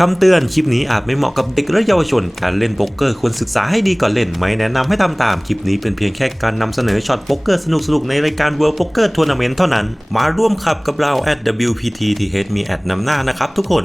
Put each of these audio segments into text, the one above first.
คำเตือนคลิปนี้อาจไม่เหมาะกับเด็กและเยาวชน การเล่นโป๊กเกอร์ควรศึกษาให้ดีก่อนเล่น ไม่แนะนำให้ทำตาม คลิปนี้เป็นเพียงแค่การนำเสนอช็อตโป๊กเกอร์สนุกๆ ในรายการ World Poker Tournament เท่านั้น มาร่วมขับกับเรา at WPTTH มีแอดนำหน้านะครับทุกคน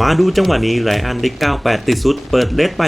มาดูจังหวะนี้ไรอันได้ 98 ติดสุด เปิดเลสไป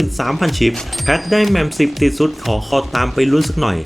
23,000 ชิป แพทได้แมม 10 ติดสุด ขอคอตามไปลุ้นสักหน่อย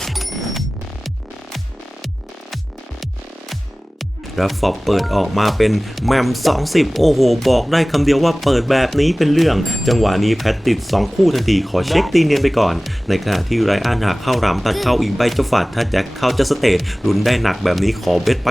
แล้วฟอบเปิดออกมาเป็นแมม 20 โอ้โห บอกได้คำเดียวว่าเปิดแบบนี้เป็นเรื่อง จังหวะนี้แพทติด 2 คู่ทันที ขอเช็คตีเนียนไปก่อน ในขณะที่ไรอันหากเข้ารำตัดเข้าอีกใบจะฝาดถ้าแจ็คเข้าจะสเตทลุ้นได้หนักแบบนี้ขอเบสไป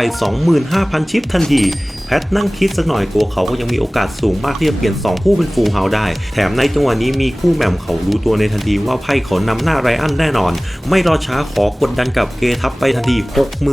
25,000 ชิปทันทีแพทนั่งคิดสักหน่อยตัวเขาก็ยังมีโอกาสสูงมากที่จะเปลี่ยน 2 คู่เป็นฟูลเฮาได้ แถมในจังหวะนี้มีคู่แหม่มเขารู้ตัวในทันทีว่าไพ่เขานำหน้าไรอันแน่นอน ไม่รอช้าขอกดดันกับเกทับไปทันที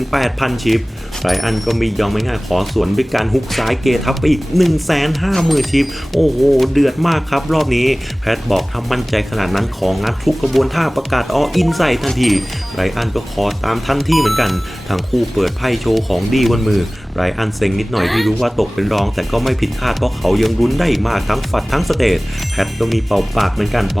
68,000 ชิปไรอันก็ม่ยอมไม่ง่ายขอสวนด้วยการฮุกซ้ายเกทับไปอีก 1 5 0 0 0 0ชิป โอ้โห เดือดมากครับรอบนี้ แพทบอกถ้ามั่นใจขนาดนั้นของงัดทุกกระบวนท่าประกาศออินใส่ทันทีไรอันก็ขอตามทันที่เหมือนกันทั้งคู่เปิดไพ่โชว์ของดีบนมือ ไรอันเซ็งนิดหน่อยที่รู้ว่าตกเป็นรอง แต่ก็ไม่ผิดคาดเพราะเขายังรุ้นได้อีกมากทั้งฝัดทั้งสเตทแพทก็มีเป่าปากเหมือนกันเพร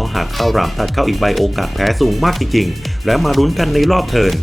าะหากเข้ารามตัดเข้าอีกใบโอกาสแพ้สูงมากจริงๆ และมารุ้นกันในรอบเทิร์น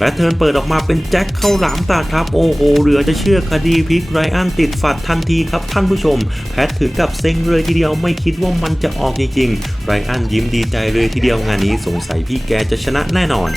และเทิร์นเปิดออกมาเป็นแจ็คเข้าหลามตาครับโอ้โหเหลือจะเชื่อคดีพลิกไรอันติดฝัดทันทีครับท่านผู้ชม แพทถึงกับเซ็งเลยทีเดียวไม่คิดว่ามันจะออกจริงๆไรอันยิ้มดีใจเลยทีเดียวงานนี้สงสัยพี่แกจะชนะแน่นอน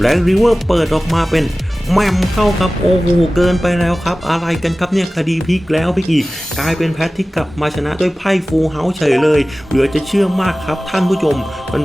และริเวอร์เปิดออกมาเป็นแมมเข้าครับโอ้โหเกินไปแล้วครับ อะไรกันครับเนี่ยคดีพลิกแล้วพลิกอีก กลายเป็นแพทที่กลับมาชนะด้วยไพ่ฟูลเฮาส์เฉยเลย เหลือจะเชื่อมากครับท่านผู้ชม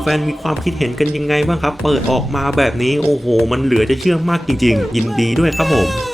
แฟนๆมีความคิดเห็นกันยังไงบ้างครับ เปิดออกมาแบบนี้โอ้โห มันเหลือจะเชื่อมากจริง ๆ ยินดีด้วยครับผม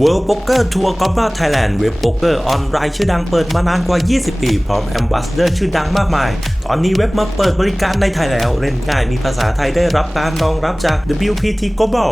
World Poker Tour g o b l a Thailand เว็บโป๊กเกอร์ออนไลน์ชื่อดังเปิดมานานกว่า 20 ปี พร้อมแอมบาสเดอร์ชื่อดังมากมาย ตอนนี้เว็บมาเปิดบริการในไทยแล้ว เล่นง่ายมีภาษาไทยได้รับการรองรับจาก WPT Global